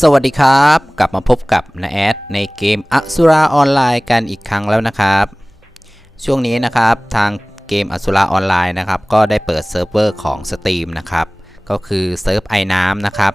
สวัสดีครับ กลับมาพบกับนาแอดในเกมอสุราออนไลน์กันอีกครั้งแล้วนะครับ ช่วงนี้นะครับทางเกมอสุราออนไลน์นะครับก็ได้เปิดเซิร์ฟเวอร์ของ Steam นะครับก็คือเซิร์ฟไอน้ำนะครับ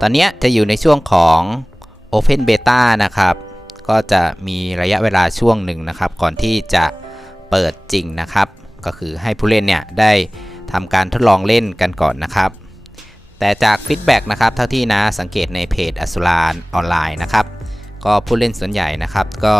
ตอนนี้จะอยู่ในช่วงของ Open Beta นะครับ ก็จะมีระยะเวลาช่วงหนึ่งนะครับ ก่อนที่จะเปิดจริงนะครับ ก็คือให้ผู้เล่นเนี่ยได้ทำการทดลองเล่นกันก่อนนะครับ แต่จากฟีดแบ็กนะครับเท่าที่นะสังเกตในเพจอสุรานออนไลน์นะครับ ก็ผู้เล่นส่วนใหญ่นะครับก็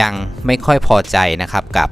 ยังไม่ค่อยพอใจนะครับกับ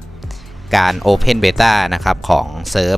การ Open Beta นะครับของเซิร์ฟ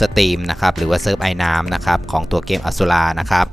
สตรีมนะครับหรือว่าเซิร์ฟไอน้ำนะครับของตัวเกมอสุรานะครับ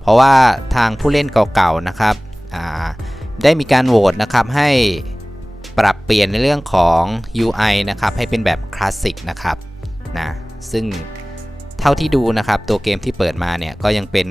เพราะว่าทางผู้เล่นเก่าๆนะครับได้มีการโหวตนะครับให้ปรับเปลี่ยนในเรื่องของ UI นะครับให้เป็นแบบคลาสสิกนะครับนะซึ่ง เท่าที่ดูนะครับ ตัวเกมที่เปิดมาเนี่ยก็ยังเป็น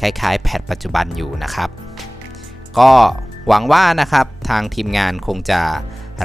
คล้ายๆ แพทปัจจุบันอยู่นะครับ ก็หวังว่านะครับทางทีมงานคงจะ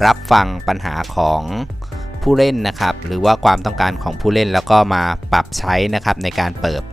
รับฟังปัญหาของผู้เล่นนะครับ หรือว่าความต้องการของผู้เล่นแล้วก็มาปรับใช้นะครับในการเปิด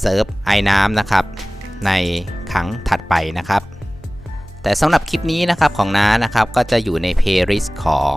เซิร์ฟไอ้น้ำนะครับ ในครั้งถัดไปนะครับ แต่สำหรับคลิปนี้นะครับของน้านะครับก็จะอยู่ในเพลย์ลิสต์ของ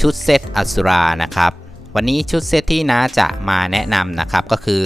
ชุดเซตอสุรานะครับ วันนี้ชุดเซตที่น้าจะมาแนะนำนะครับก็คือ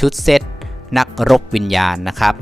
ชุดเซตนักรบวิญญาณนะครับ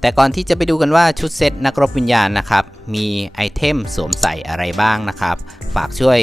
แต่ก่อนที่จะไปดูกันว่าชุดเซตนักรบวิญญาณนะครับ มีไอเทมสวมใส่อะไรบ้างนะครับ ฝากช่วย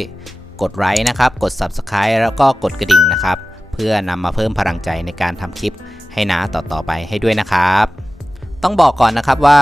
กดไลค์นะครับ กด Subscribe แล้วก็กดกระดิ่งนะครับ เพื่อนำมาเพิ่มพลังใจในการทำคลิปให้น้าต่อๆไปให้ด้วยนะครับ ต้องบอกก่อนนะครับว่า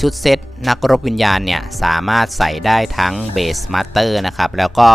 ชุดเซตนักรบวิญญาณเนี่ยสามารถใส่ได้ทั้งเบสมาสเตอร์นะครับแล้วก็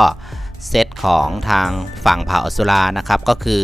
เซตของทางฝั่งเผ่าอสุรานะครับก็คือ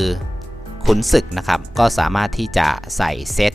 ขุนศึกนะครับก็สามารถที่จะใส่เซต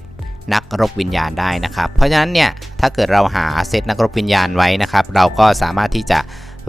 นักรบวิญญาณได้นะครับ เพราะฉะนั้นเนี่ยถ้าเกิดเราหาเซตนักรบวิญญาณไว้นะครับ เราก็สามารถที่จะ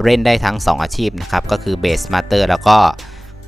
เล่นได้ทั้ง 2 อาชีพนะครับก็คือเบสมาสเตอร์แล้วก็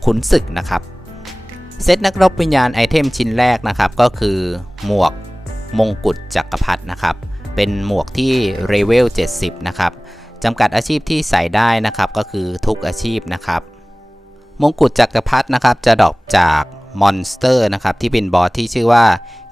ขุนศึกนะครับเซตนักรบวิญญาณไอเทมชิ้นแรกนะครับก็คือหมวกมงกุฎจักรพรรดินะครับเป็นหมวกที่เลเวล 70 นะครับ จำกัดอาชีพที่ใส่ได้นะครับก็คือทุกอาชีพนะครับ มงกุฎจักรพรรดินะครับจะดอกจากมอนสเตอร์นะครับที่เป็นบอสที่ชื่อว่า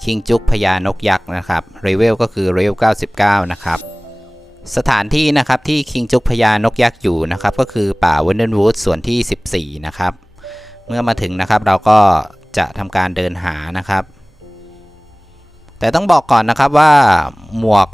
คิงจุกพญานกยักษ์นะครับเลเวลก็คือเลเวล99 นะครับ สถานที่นะครับที่คิงจุกพญานกยักษ์อยู่นะครับก็คือป่าเวนเดนวูดส่วนที่ 14 นะครับ เมื่อมาถึงนะครับเราก็จะทำการเดินหานะครับ แต่ต้องบอกก่อนนะครับว่าหมวก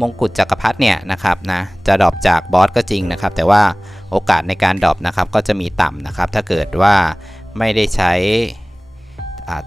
มงกุฎจักรพรรดิเนี่ยนะครับนะจะดรอปจากบอสก็จริงนะครับ แต่ว่าโอกาสในการดรอปนะครับก็จะมีต่ำนะครับ ถ้าเกิดว่าไม่ได้ใช้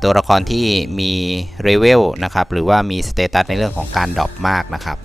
ตัวละครที่มีเรเวลนะครับหรือว่ามีสเตตัสในเรื่องของการดรอปมากนะครับ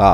ก็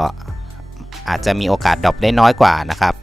อาจจะมีโอกาสดรอปได้น้อยกว่านะครับ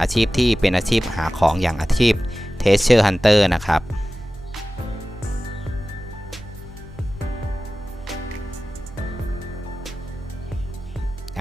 อาชีพที่เป็นอาชีพหาของอย่างอาชีพเทสเชอร์ฮันเตอร์นะครับ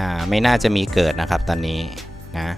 อ่าไม่น่าจะมีเกิดนะครับตอนนี้นะ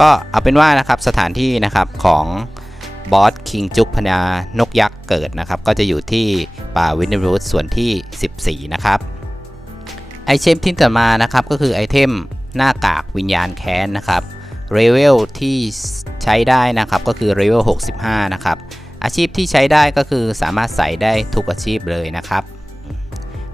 ก็เอาเป็นว่านะครับสถานที่นะครับของบอสคิงจุกพญานกยักษ์เกิดนะครับ ก็จะอยู่ที่ป่าวินเนอร์รูทส่วนที่ 14 นะครับ ไอเทมที่ต่อมานะครับก็คือไอเทมหน้ากากวิญญาณแค้นนะครับเรเวลที่ใช้ได้นะครับก็คือเรเวล65 นะครับ อาชีพที่ใช้ได้ก็คือสามารถใส่ได้ทุกอาชีพเลยนะครับ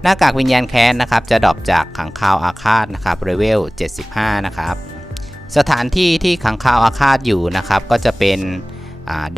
หน้ากากวิญญาณแค้นนะครับ จะดรอปจากขังคาวอาฆาตนะครับเรเวล 75 นะครับ สถานที่ที่ขังคาวอาฆาตอยู่นะครับ ก็จะเป็น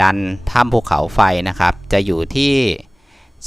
ดันถ้ำภูเขาไฟนะครับ จะอยู่ที่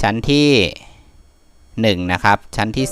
ชั้นที่ 1 นะครับ ชั้นที่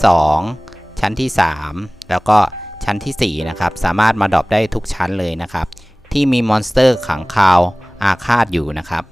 2 ชั้นที่ 3 แล้วก็ชั้นทีสี่4 นะครับ สามารถมาดรอปได้ทุกชั้นเลยนะครับ ที่มีมอนสเตอร์ขังคาวอาฆาตอยู่นะครับ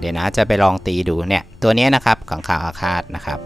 เดี๋ยวนะจะไปลองตีดูเนี่ยตัวนี้นะครับขังคาวอาฆาตนะครับ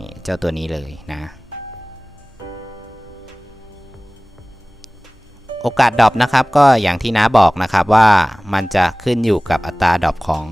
นี่เจ้าตัวนี้เลยนะ โอกาสดรอปนะครับก็อย่างที่น้าบอกนะครับว่ามันจะขึ้นอยู่กับอัตราดรอปของ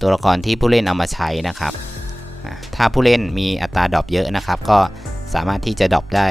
ตัวละครที่ผู้เล่นเอามาใช้นะครับ ถ้าผู้เล่นมีอัตราดรอปเยอะนะครับ ก็สามารถที่จะดรอปได้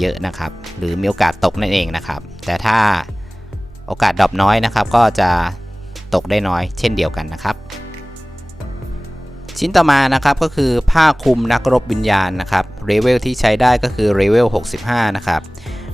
เยอะนะครับ หรือมีโอกาสตกนั่นเองนะครับ แต่ถ้าโอกาสดรอปน้อยนะครับ ก็จะ ตกได้น้อย เช่นเดียวกันนะครับ ชิ้นต่อมานะครับก็คือผ้าคลุมนักรบวิญญาณนะครับเรเวลที่ใช้ได้ก็คือเรเวล65 นะครับ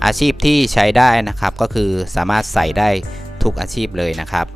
อาชีพที่ใช้ได้นะครับก็คือสามารถใส่ได้ทุกทุกอาชีพเลยนะครับ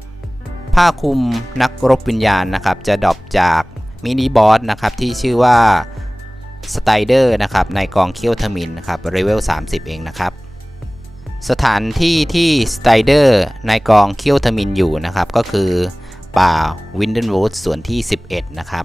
ผ้าคลุมนักรบวิญญาณนะครับ จะดรอปจากมินิบอสนะครับที่ชื่อว่าสไตเดอร์นะครับในกองเคียวทมินนะครับเลเวล30 เองนะครับ สถานที่ที่สไตเดอร์ในกองเคียวทมินอยู่นะครับ ก็คือป่าวินเดนวูดส่วนที่ 11 นะครับ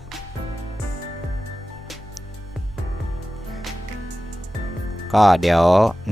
ก็เดี๋ยว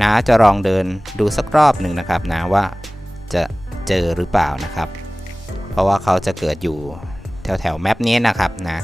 น้าจะลองเดินดูสักรอบหนึ่งนะครับนะว่าจะเจอหรือเปล่านะครับ เพราะว่าเขาจะเกิดอยู่แถวแถวแมปนี้นะครับนะ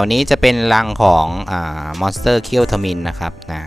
วนี้จะเป็นรังของอ่ามอนสเตอร์เคียวทมินนะครับนะ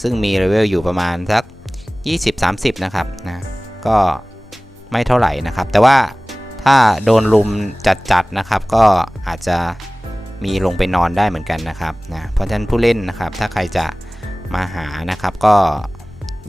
ซึ่งมีเลเวลอยู่ประมาณสัก 20-30 นะครับนะก็ไม่เท่าไหร่นะครับ แต่ว่าถ้าโดนลุมจัดๆนะครับ ก็อาจจะมีลงไปนอนได้เหมือนกันนะครับนะเพราะฉะนั้นผู้เล่นนะครับ ถ้าใครจะมาหานะครับ ก็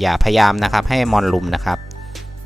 อย่าพยายามนะครับให้มอนลุมนะครับ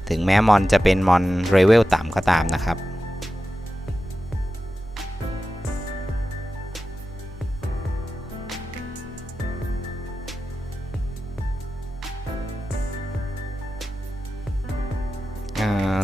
ถึงแม้มอนจะเป็นมอนเลเวลต่ำก็ตามนะครับ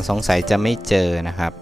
สงสัยจะไม่เจอนะครับ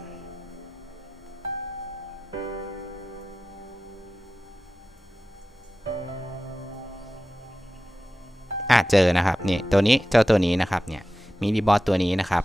อะเจอนะครับนี่ตัวนี้เจ้าตัวนี้นะครับเนี่ยมินิบอสตัวนี้นะครับ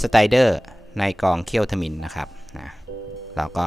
สไตเดอร์ในกองเคียวทมินนะครับนะเราก็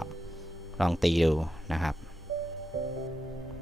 ลองตีดูนะครับ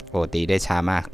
โอ้ตีได้ช้ามาก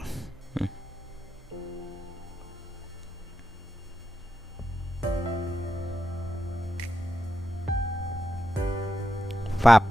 ฟับ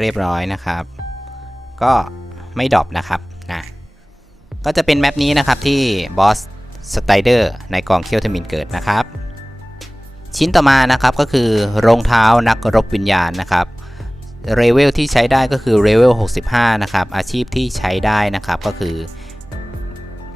เรียบร้อยนะครับ ก็ไม่ดรอปนะครับนะก็จะเป็นแมปนี้นะครับที่บอสสไตเดอร์ในกองเคียวทมินเกิดนะครับ ชิ้นต่อมานะครับก็คือรองเท้านักรบวิญญาณนะครับเรเวลที่ใช้ได้ก็คือเรเวล65 นะครับ อาชีพที่ใช้ได้นะครับก็คือ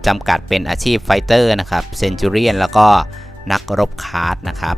จำกัดเป็นอาชีพไฟเตอร์นะครับเซนจูเรียนแล้วก็นักรบคาร์ดนะครับ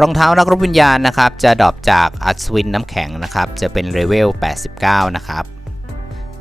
รองเท้านักรบวิญญาณนะครับ จะดรอปจากอัศวินน้ำแข็งนะครับ จะเป็นเลเวล 89 นะครับ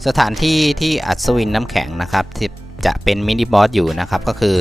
สถานที่ที่อัศวินน้ำแข็งนะครับที่จะเป็นมินิบอสอยู่นะครับ ก็คือ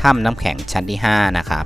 ถ้ำน้ำแข็งชั้นที่ 5 นะครับ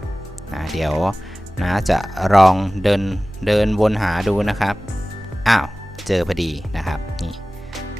นะเดี๋ยวนะจะลองเดินเดินวนหาดูนะครับ อ้าว เจอพอดีนะครับ นี่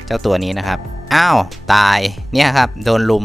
เจ้าตัวนี้นะครับ อ้าว ตาย เนี่ยครับ โดนลุม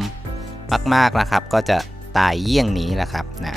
มากๆนะครับ ก็จะตายเยี่ยงนี้แหละครับนะ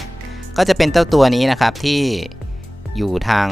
ก็จะเป็นเจ้าตัวนี้นะครับที่อยู่ทาง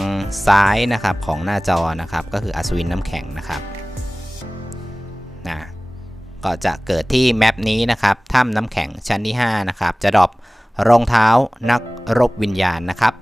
ซ้ายนะครับของหน้าจอนะครับ ก็คืออัศวินน้ำแข็งนะครับนะก็จะเกิดที่แมปนี้นะครับถ้ำน้ำแข็งชั้นที่ 5 นะครับ จะดรอปรองเท้านักรบวิญญาณนะครับ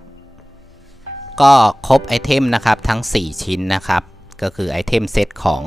ก็ครบไอเทมนะครับทั้ง 4 ชิ้นนะครับ ก็คือไอเทมเซตของ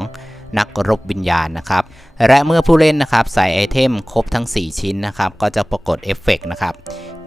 นักรบวิญญาณนะครับ และเมื่อผู้เล่นนะครับใส่ไอเทมครบทั้ง 4 ชิ้นนะครับ ก็จะปรากฏเอฟเฟกต์นะครับ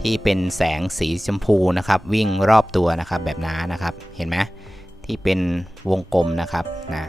ที่เป็นแสงสีชมพูนะครับ วิ่งรอบตัวนะครับแบบน้านะครับ เห็นไหมที่เป็นวงกลมนะครับนะ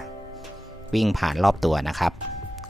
วิ่งผ่านรอบตัวนะครับ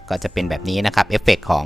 ก็จะเป็นแบบนี้นะครับเอฟเฟกต์ของ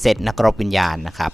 เซตนักรบวิญญาณนะครับ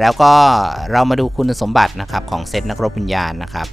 แล้วก็เรามาดูคุณสมบัตินะครับของเซตนักรบวิญญาณนะครับ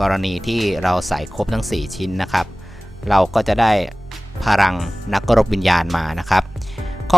กรณีที่เราใส่ครบทั้ง 4 ชิ้นนะครับ เราก็จะได้พลังนักรบวิญญาณมานะครับ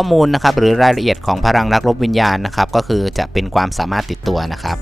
ข้อมูลนะครับหรือรายละเอียดของพลังนักรบวิญญาณนะครับก็คือจะเป็นความสามารถติดตัวนะครับ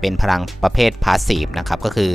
เป็นพลังประเภทพาสซีฟนะครับก็คือ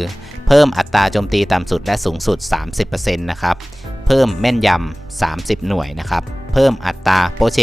เพิ่มอัตราโจมตีต่ำสุดและสูงสุด 30%นะครับเพิ่มแม่นยำ 30 หน่วยนะครับเพิ่มอัตราโปเช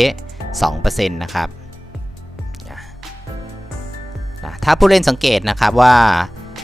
2%นะครับถ้าผู้เล่นสังเกตนะครับว่า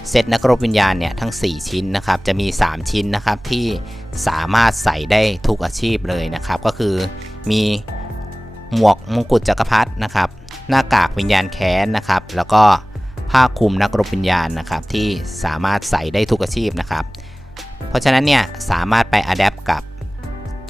เซตนักรบวิญญาณเนี่ยทั้ง 4 ชิ้นนะครับจะมี 3 ชิ้นนะครับที่สามารถใส่ได้ทุกอาชีพเลยนะครับ ก็คือมี หมวกมงกุฎจักรพรรดินะครับ หน้ากากวิญญาณแค้นนะครับ แล้วก็ผ้าคลุมนักรบวิญญาณนะครับ ที่สามารถใส่ได้ทุกอาชีพนะครับ เพราะฉะนั้นเนี่ยสามารถไปอัดแอปกับ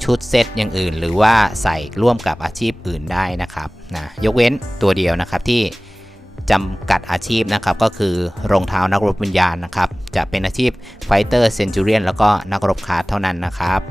ชุดเซตอย่างอื่น หรือว่าใส่ร่วมกับอาชีพอื่นได้นะครับนะยกเว้นตัวเดียวนะครับที่จำกัดอาชีพนะครับก็คือรองเท้านักรบวิญญาณนะครับ จะเป็นอาชีพไฟเตอร์เซนจูเรียนแล้วก็นักรบคาร์ดเท่านั้นนะครับ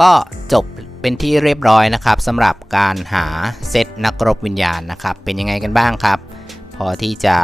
ก็จบ เป็นที่เรียบร้อยนะครับสำหรับการหาเซตนักรบวิญญาณนะครับ เป็นยังไงกันบ้างครับ พอที่จะ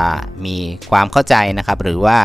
มีความเข้าใจนะครับ หรือว่า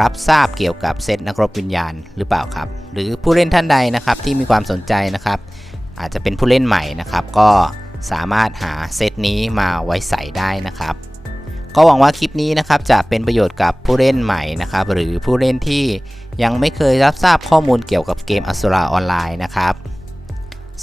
รับทราบเกี่ยวกับเซตนักรบวิญญาณหรือเปล่าครับ หรือผู้เล่นท่านใดนะครับที่มีความสนใจนะครับ อาจจะเป็นผู้เล่นใหม่นะครับ ก็สามารถหาเซตนี้มาไว้ใส่ได้นะครับ ก็หวังว่าคลิปนี้นะครับจะเป็นประโยชน์กับผู้เล่นใหม่นะครับ หรือผู้เล่นที่ยังไม่เคยรับทราบข้อมูลเกี่ยวกับเกมอสุราออนไลน์นะครับ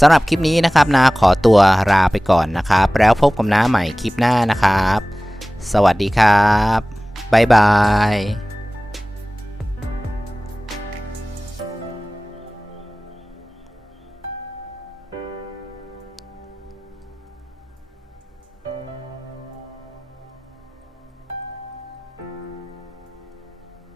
สำหรับคลิปนี้นะครับนาขอตัวลาไปก่อนนะครับ แล้วพบกับน้าใหม่คลิปหน้านะครับ สวัสดีครับบ๊ายบาย